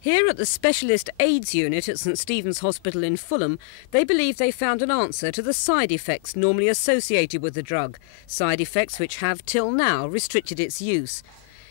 Here at the Specialist AIDS Unit at St Stephen's Hospital in Fulham, they believe they found an answer to the side effects normally associated with the drug, side effects which have till now restricted its use.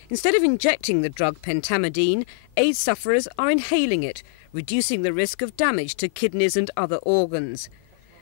Instead of injecting the drug pentamidine, AIDS sufferers are inhaling it, reducing the risk of damage to kidneys and other organs.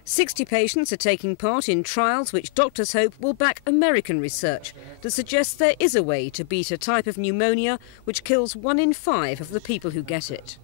60 patients are taking part in trials which doctors hope will back American research that suggests there is a way to beat a type of pneumonia which kills one in five of the people who get it.